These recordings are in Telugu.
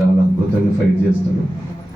చాలా అద్భుతంగా ఫైట్ చేస్తారు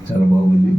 చాలా బాగుంది.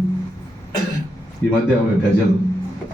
ఈ మధ్య ఆమె గజలు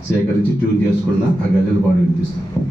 సేకరించి ట్యూన్ చేసుకున్న ఆ గజలు పాడి వినిపిస్తాను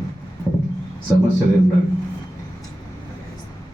సమస్యలు ఏమన్నాడు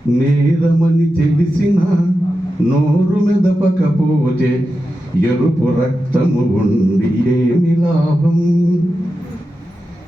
నేరమని తెలిసిన నోరు మెదపకపోతే ఎరుపు రక్తము ఉండి ఏమి లాభం?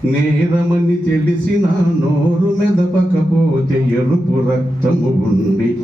నేరమని తెలిసిన నోరు మెదపకపోతే ఎరుపు రక్తము ఉండి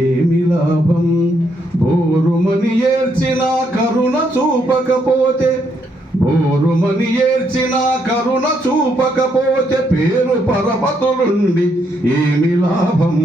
ఏమి లాభం? బోరుమని ఏర్చిన కరుణ చూపకపోతే బోరుమని ఏర్చిన కరుణ చూపకపోతే పేరు పరపతులుండి. ఏమి లాభం?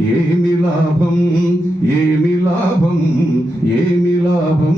ఏమి లాభం? ఏమి లాభం? ఏమి లాభం?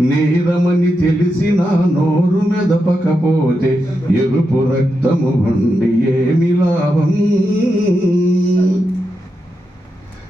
నేరమని తెలిసిన నోరు మెదపకపోతే ఎరుపు రక్తము ఉండి ఏమి లాభం?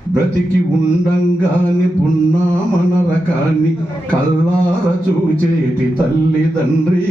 బ్రతికి ఉండంగాని పున్నామన రకాన్ని కల్లార చూచేటి తల్లిదండ్రి.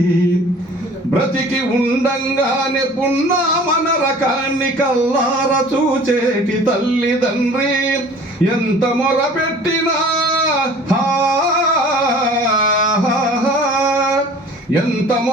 బ్రతికి ఉండంగానే పున్నామన రకాన్ని కల్లార చూచేటి తల్లిదండ్రి. ఎంత మొరపెట్టినా హా హా,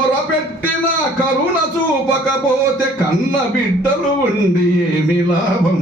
మొరపెట్టిన కరుణ చూపకపోతే కన్న బిడ్డలు ఉండి ఏమి లాభం?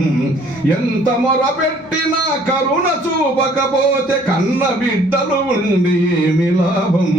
ఎంత మొరపెట్టిన కరుణ చూపకపోతే కన్న బిడ్డలు ఉండి ఏమి లాభం?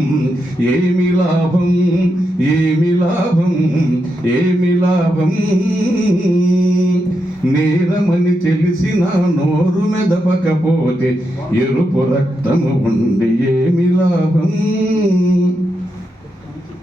ఏమి లాభం? ఏమి లాభం? ఏమి లాభం? నేరమని తెలిసిన నోరు మెదపకపోతే ఎరుపు రక్తము ఉండి ఏమి లాభం?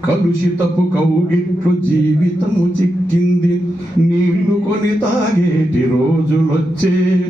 కలుషితపు కౌగిట్లు జీవితము చిక్కింది. నీళ్ళు కొని తాగేటి రోజులొచ్చే.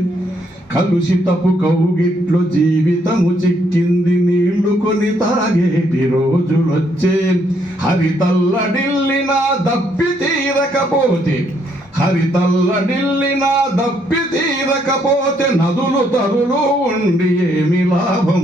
కలుషితపు కౌగిట్లు జీవితము చిక్కింది. నీళ్ళు కొని తాగేటి రోజులొచ్చే. హరితల్లడిల్లినా దప్పి తీరకపోతే హరితల్లడిల్లిన దప్పి తీరకపోతే నదులు తరులు ఉండి ఏమి లాభం?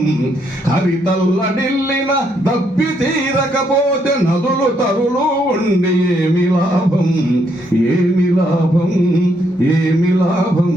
హరితల్లడిల్లిన దప్పి తీరకపోతే నదులు తరులు ఉండి ఏమి లాభం? ఏమి లాభం? ఏమి లాభం?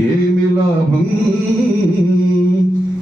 ఏమి లాభం?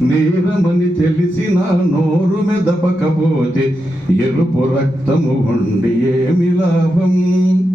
నేరమని తెలిసిన నోరు మెదపకపోతే ఎరుపు రక్తము ఉండి ఏమి లాభం?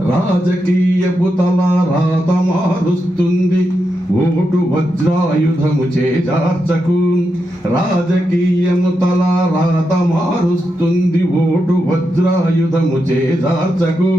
రాజకీయపు తల రాత మారుస్తుంది. ఓటు వజ్రాయుధము చేజార్చకు. రాజకీయము తల రాత మారుస్తుంది. ఓటు వజ్రాయుధము చేజార్చకు.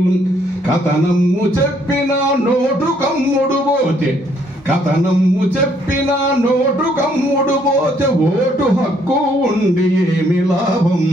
కథనము చెప్పిన నోటు కమ్ముడు పోతే. కథనము చెప్పిన నోటు కమ్ముడు పోతే ఓటు హక్కు ఉండి ఏమి లాభం?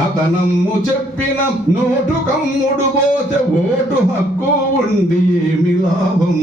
కథనము చెప్పిన నోటు కమ్ముడు పోతే ఓటు హక్కు ఉండి ఏమి లాభం?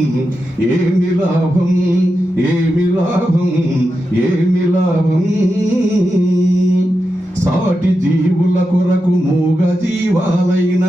ఏమి లాభం? ఏమి లాభం? ఏమి లాభం? సాటి జీవుల కొరకు మూగ జీవాలైన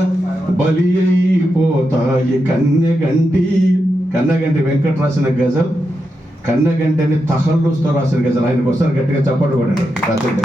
బలి అయిపోతాయి కన్యగంటి కన్నగంటి వెంకట రాసిన గజల్. కన్నగంటి అని తహల్లుస్తో రాసిన గజల్. ఆయనకు ఒకసారి గట్టిగా చప్పట్లు కొట్టాడు. రాసింది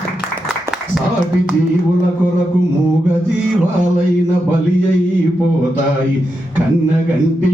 సాటి జీవుల కొరకు మూగ జీవాలైన బలి అయిపోతాయి. కన్నగంటి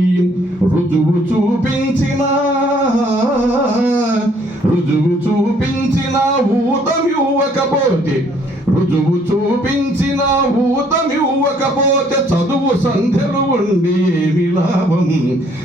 రుజువు చూపించిన రుజువు చూపించిన ఊతమివ్వకపోతే రుజువు చూపించిన ఊతమివ్వకపోతే చదువు సంధ్యలు ఉండి ఏమి లాభం?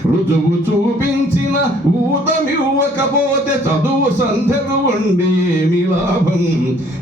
రుజువు చూపించిన ఊతమివ్వకపోతే చదువు సంధ్యలు ఉండి ఏమి లాభం?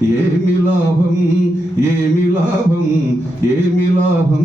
ఏమి లాభం? ఏమి లాభం? ఏమి లాభం?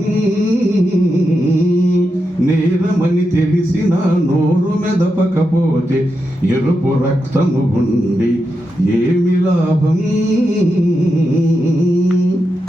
నేరమని తెలిసిన నోరు మెదపకపోతే ఎరుపు రక్తము ఉండి ఏమి లాభం?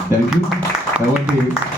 థ్యాంక్ యూ కాబట్టి